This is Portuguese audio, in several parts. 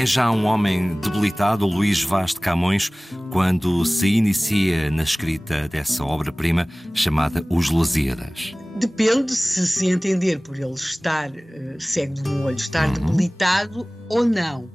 É já um homem debilitado, Luís Vaz de Camões, quando se inicia na escrita dessa obra-prima chamada Os Lusíadas. Depende se se entender por ele estar uh, cego de um olho, estar uhum. debilitado ou não.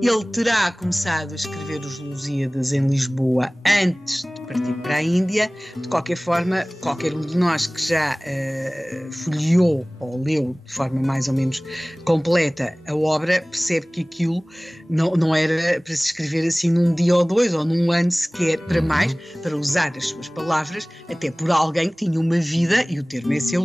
Ele terá começado a escrever os Lusíadas em Lisboa antes de partir para a Índia. De qualquer forma, qualquer um de nós que já uh, folheou ou leu de forma mais ou menos completa a obra percebe que aquilo não, não era para se escrever assim num dia ou dois ou num ano sequer, para mais, para usar as suas palavras, até por alguém que tinha uma vida, e o termo é seu,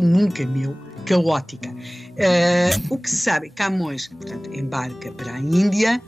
nunca meu, caótica. Uh, o que se sabe, Camões, portanto, embarca para a Índia,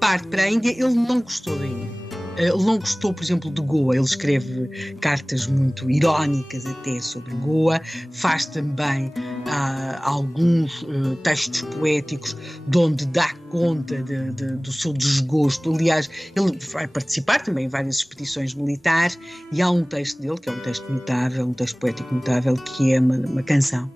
parte para a Índia, ele não gostou da Índia. Eh, ele não gostou, por exemplo, de Goa. Ele escreve cartas muito irónicas até sobre Goa. Faz também ah, alguns uh, textos poéticos de onde dá conta de, de, do seu desgosto. Aliás, ele vai participar também em várias expedições militares e há um texto dele, que é um texto notável, um texto poético notável, que é uma, uma canção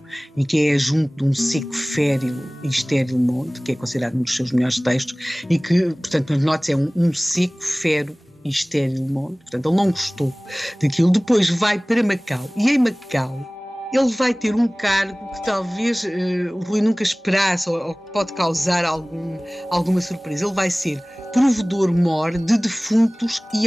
e que é junto de um seco féril e estéril monte, que é considerado um dos seus melhores textos e que, portanto, nas notas é um, um seco féril e estéril monte. Portanto, ele não gostou daquilo. Depois vai para Macau e em Macau ele vai ter um cargo que talvez uh, o Rui nunca esperasse ou, ou pode causar algum, alguma surpresa. Ele vai ser provedor-mor de defuntos e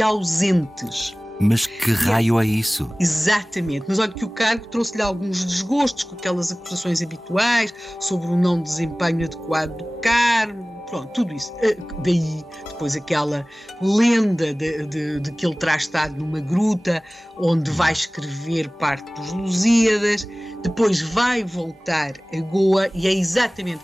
ausentes. Mas que raio é isso? Exatamente, mas olha que o cargo trouxe-lhe alguns desgostos com aquelas acusações habituais sobre o não desempenho adequado do cargo, Pronto, tudo isso. Eh, daí depois aquela lenda de, de, de, que ele terá estado numa gruta onde vai escrever parte dos Lusíadas, depois vai voltar a Goa e é exatamente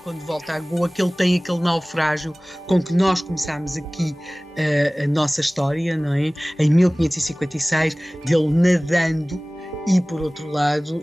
quando volta a Goa que ele tem aquele naufrágio com que nós começámos aqui uh, a nossa história, não é? Em 1556, dele nadando e, por outro lado,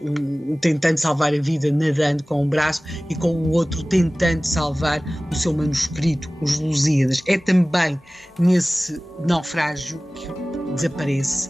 tentando salvar a vida nadando com um braço e com o outro tentando salvar o seu manuscrito, os Lusíadas. É também nesse naufrágio que desaparece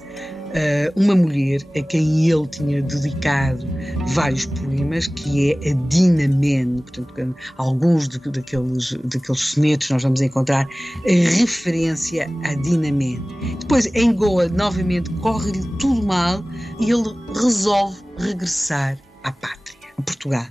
uma mulher a quem ele tinha dedicado vários poemas, que é a Dinamene. Portanto, alguns de, daqueles, daqueles sonetos nós vamos encontrar a referência à Dinamene. Depois, em Goa, novamente, corre-lhe tudo mal e ele resolve regressar à pátria, a Portugal.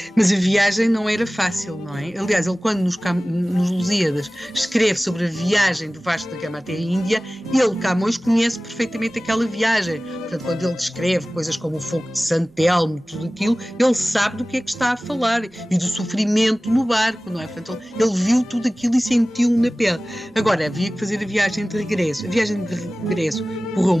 Mas a viagem não era fácil, não é? Aliás, ele, quando nos, nos Lusíadas escreve sobre a viagem do Vasco da Gama até a Índia, ele, Camões, conhece perfeitamente aquela viagem. Portanto, quando ele descreve coisas como o fogo de Santelmo, tudo aquilo, ele sabe do que é que está a falar e do sofrimento no barco, não é? Portanto, ele viu tudo aquilo e sentiu na pele. Agora, havia que fazer a viagem de regresso. A viagem de regresso correu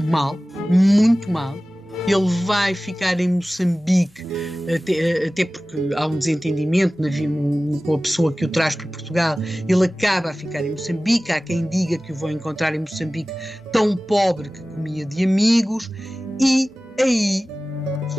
mal, muito mal ele vai ficar em Moçambique, até, até porque há um desentendimento com a pessoa que o traz para Portugal. Ele acaba a ficar em Moçambique. Há quem diga que o vão encontrar em Moçambique tão pobre que comia de amigos. E aí,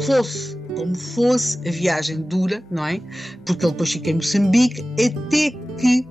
fosse como fosse, a viagem dura, não é? Porque ele depois fica em Moçambique, até que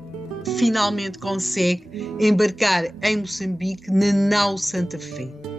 finalmente consegue embarcar em Moçambique na nau Santa Fé.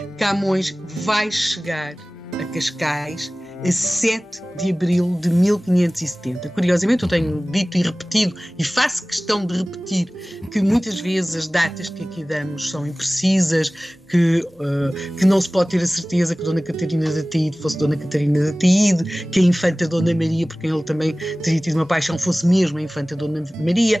Camões vai chegar a Cascais a 7 de abril de 1570. Curiosamente, eu tenho dito e repetido, e faço questão de repetir, que muitas vezes as datas que aqui damos são imprecisas, que, uh, que não se pode ter a certeza que Dona Catarina de Ataíde fosse Dona Catarina de Ataíde, que a Infanta Dona Maria, porque ele também teria tido uma paixão, fosse mesmo a Infanta Dona Maria,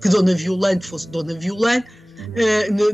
que Dona Violante fosse Dona Violante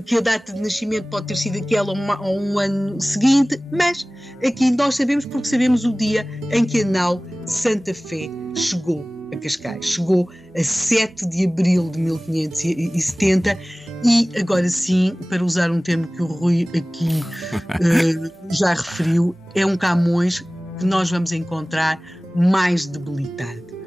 que a data de nascimento pode ter sido aquela ou um ano seguinte, mas aqui nós sabemos porque sabemos o dia em que a nau Santa Fé chegou a Cascais. Chegou a 7 de abril de 1570 e agora sim, para usar um termo que o Rui aqui uh, já referiu, é um Camões que nós vamos encontrar mais debilitado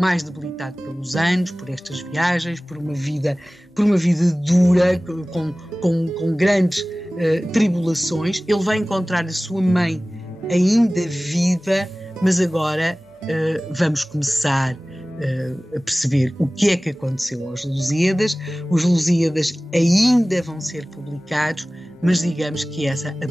mais debilitado pelos anos, por estas viagens, por uma vida, por uma vida dura, com, com, com grandes uh, tribulações. Ele vai encontrar a sua mãe ainda viva, mas agora uh, vamos começar uh, perceber o que é que aconteceu aos Lusíadas. Os Lusíadas ainda vão ser publicados, mas digamos que essa, a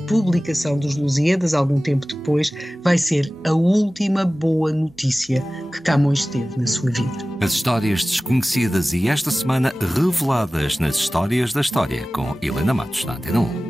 publicação dos Lusíadas, algum tempo depois, vai ser a última boa notícia que Camões teve na sua vida. As histórias desconhecidas e esta semana reveladas nas Histórias da História, com Helena Matos, na Antena 1.